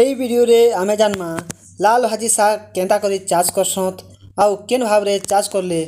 ଏହି ଭିଡ଼ିଓରେ ଆମେ ଜାନ୍ମା ଲାଲ ଭାଜି ଶାଗ କେନ୍ତା କରି ଚାଷ କରସନ୍ ଆଉ କେନ୍ ଭାବରେ ଚାଷ କଲେ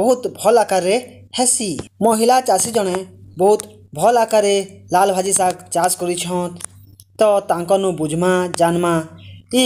ବହୁତ ଭଲ ଆକାରରେ ହେସି ମହିଳା ଚାଷୀ ଜଣେ ବହୁତ ଭଲ ଆକାରରେ ଲାଲ ଭାଜି ଶାଗ ଚାଷ କରିଛନ୍ ତ ତାଙ୍କନୁ ବୁଝମା ଜାନ୍ମା ଇ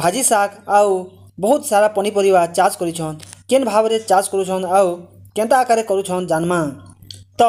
ଭାଜି ଶାଗ ଆଉ ବହୁତ ସାରା ପନିପରିବା ଚାଷ କରିଛନ୍ କେନ୍ ଭାବରେ ଚାଷ କରୁଛନ୍ ଆଉ କେନ୍ତା ଆକାରରେ କରୁଛନ୍ ଜାନ୍ମା ତ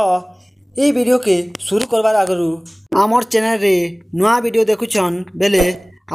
ଏଇ ଭିଡ଼ିଓକେ ସୁରୁ କରବାର ଆଗରୁ আমার চ্যানেলে নয়া ভিডিও দেখুছন বেলে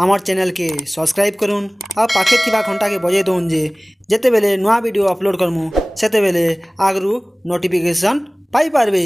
আমার চ্যানেলকে সবসক্রাইব করুন আর পাখে থাকা ঘণ্টাকে বজাই দৌন যে যেতবে নয়া ভিডিও অপলোড করমু সেতবে আগরু নোটিফিকেসন পাইপারবে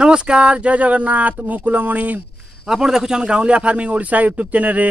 নমস্কার জয় জগন্নাথ মু কুলমণি আপনার দেখুছেন গাউলিয়া ফার্মিং ওড়শা ইউট্যুব চ্যানেলে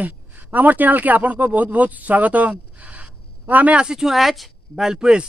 আমার চ্যানেলকে আপনার বহুত বহুত স্বাগত আমি আসিছু এচ বালপুয়েশ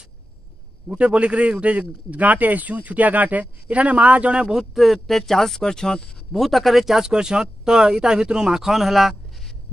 गुटे बोलिकरि गुटे गाँटे छुटिया गाँटे इठाने माँ जने बहुत चाष कर बहुत आकार चाष कर तो इटा भितर माखन है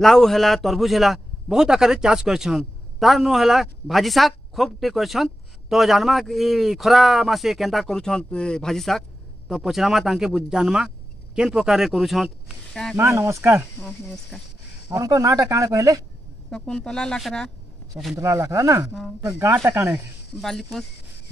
लाऊ है तरबुज है बहुत आकार चाष कर तार नु है भाजी शाग खूब टे कर तो जानमा खरा मासे केन्ता कर भाजी शाग तो पचरामा तक जानमा केन प्रकार कर नमस्कार नमस्कार आपटा कण कहले शकुंतला लाकड़ा शकुंतला लाकड़ा ना हाँ। तो गाँटा कण बालीपुर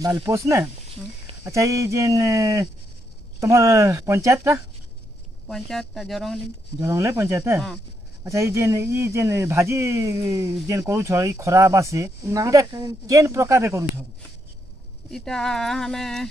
दाल पोस ने अच्छा ये जिन तुम पंचायत टा पंचायत टा जरंगले जरंगले पंचायत है हाँ। अच्छा ये जिन ये जिन भाजी जिन करू छ ई खरा बासी इटा केन प्रकार रे करू छ इटा हमें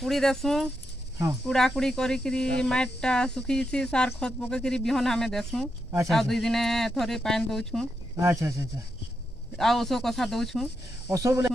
कुड़ी देसु हां कुड़ा कुड़ी करी करी माटटा सुखी सी सार खत पके करी बिहन हमें देसु अच्छा, अच्छा दुई दिने थोड़े पानी दउ छु अच्छा अच्छा अच्छा ଆଉ ଓଷ କଥା ଦଉଛୁ ଓଷ ବୋଲେ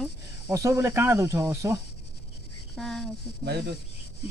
ଓଷ ବୋଲେ କାଣା ଦଉଛ ଓଷ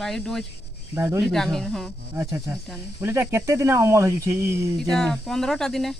ବାୟୁ ଡୋଜ୍ ଭିଟାମିନ୍ ହଁ ଆଚ୍ଛା ଆଚ୍ଛା ବୋଲେ ଏଇଟା କେତେ ଦିନ ଅମଳ ହେଇଯାଉଛି ଏଇଟା ପନ୍ଦରଟା ଦିନେ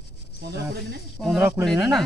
ପନ୍ଦର କୋଡ଼ିଏ ଦିନ ନା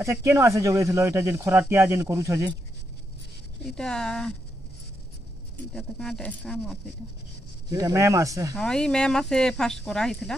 ଆଚ୍ଛା କେନ ଆସେ ଯୋଗେଇଥିଲ ଏଇଟା ଯେନ୍ ଖରାଟିଆ ଯେନ୍ କରୁଛ ଯେ ଏଇଟା ଏଇଟା ତ କାଁଟା କାମ ଆସେ ଏଇଟା ମେ ମାସେ ହଁ ଏଇ ମେ ମାସେ ଫାର୍ଷ୍ଟ କରା ହେଇଥିଲା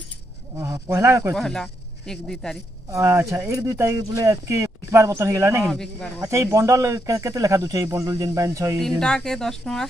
ପହଲା ପହଲା एक दुई तारीख अच्छा एक दुई तारीख बोले कि বিকবার বতন হয়ে গেল নাকি আচ্ছা এই বন্ডল কত লেখা দুছে এই বন্ডল যেন ব্যান ছয় তিনটা কে 10 টাকা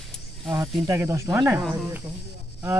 হ্যাঁ তিনটা কে 10 টাকা না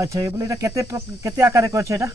আচ্ছা এই বলে এটা কত কত আকারে করছে এটা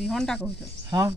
বিহনটা কইছো হ্যাঁ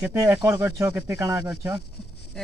কত একর করছো কত কানা করছো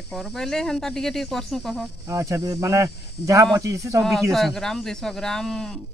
একর বলে হেনতা টিকে টিকে করছু কহ আচ্ছা মানে যাহা বচি সে সব বিকি দেছো 100 গ্রাম 200 গ্রাম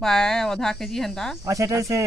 পায় অধা কেজি হেনতা আচ্ছা এটা সে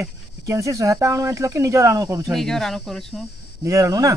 কেনসি সহায়তা আনো আনলো কি নিজর আনো করছো নিজর আনো করছো निजे रहनु ना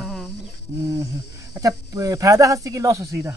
अच्छा फायदा हस कि लॉस होसी दा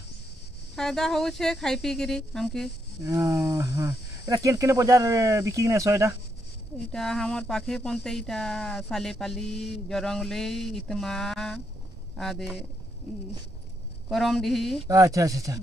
फायदा हो छे खाई पी गिरी हम के हां एटा केन केने बाजार बिकी ने सोयटा इटा हमर पाखे पोंते इटा साले पाली जरंगले इतमा आदे करम दी अच्छा अच्छा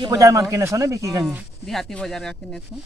ई बाजार मान के ने सने बिकी गन दिहाती बाजार रा के ने सु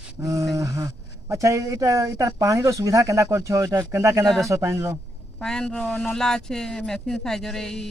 अच्छा इटा इटा पानी रो सुविधा केना कर इटा केना केना देसो पानी रो ପାଏନ୍ର ନଲା ଅଛେ ମେସିନ୍ ସାହାଯ୍ୟରେ ଇ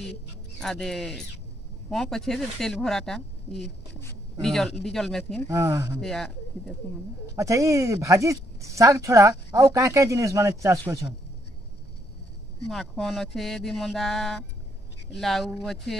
ଆଦେ ପମ୍ପ ଅଛେ ତେଲ ଭରାଟା ଇ ଡିଜଲ ଡିଜଲ ମେସିନ୍ ଆଚ୍ଛା ଇ ଭାଜି ଶାଗ ଛଡ଼ା ଆଉ କାଁ କାଁ ଜିନିଷ ମାନେ ଚାଷ କରିଛନ୍ ମାଖନ ଅଛେ ଦିମନ୍ଦା ଲାଉ ଅଛେ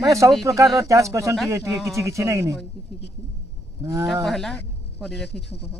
ମାନେ ସବୁ ପ୍ରକାରର ଚାଷ କରିଛନ୍ ଟିକେ ଟିକେ କିଛି କିଛି ନାଇଁ କି କହିଲା କରି ଦେଖିଛୁ କହ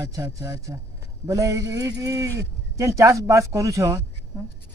ଆଚ୍ଛା ଆଚ୍ଛା ଆଚ୍ଛା ବୋଲେ ଯେନ୍ ଚାଷବାସ କରୁଛନ୍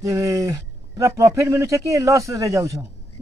ପୁରା ପ୍ରଫିଟ୍ ମିଳୁଛେ କି ଲସ୍ରେ ଯାଉଛ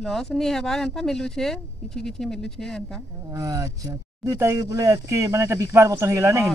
ଲସ୍ ନି ହେବାର୍ ଏନ୍ତା ମିଳୁଛେ କିଛି କିଛି ମିଳୁଛେ ଏନ୍ତା ଆଚ୍ଛା ଦୁଇ ତାରିଖ ବୋଲେ ଏତ୍କି ମାନେ ଏଟା ବିକବାର ବତନ ହେଇଗଲା ନାଇଁ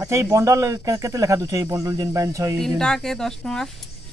ଆଚ୍ଛା ଏଇ ବଣ୍ଡଲ କେତେ ଲେଖା ଦଉଛ ଏଇ ବଣ୍ଡଲ ଯେନ୍ ବାନ୍ଧ ଏଇ ତିନଟା କେ 10 ଟଙ୍କା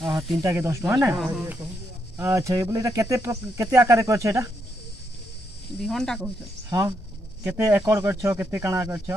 ହଁ ତିନଟା କେ 10 ଟଙ୍କା ନା ଆଚ୍ଛା ଏ ବୋଲେ ଏଟା କେତେ କେତେ ଆକାର କରିଛ ଏଟା ବିହନଟା କହୁଛ ହଁ କେତେ ଏକର କରିଛ କେତେ କାଣା କରିଛ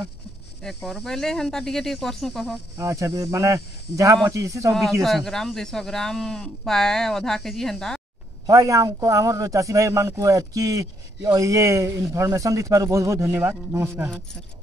একর বলে হেনতা টিকে টিকে করছু কহ আচ্ছা মানে যাহা বচি সে সব বিকি দেছ 100 গ্রাম 200 গ্রাম পায় অধা কেজি হেনতা হয় আমকো আমার চাষী ভাই মানকু এতকি ইয়ে ইনফরমেশন দিতে পারু বহুত বহুত ধন্যবাদ নমস্কার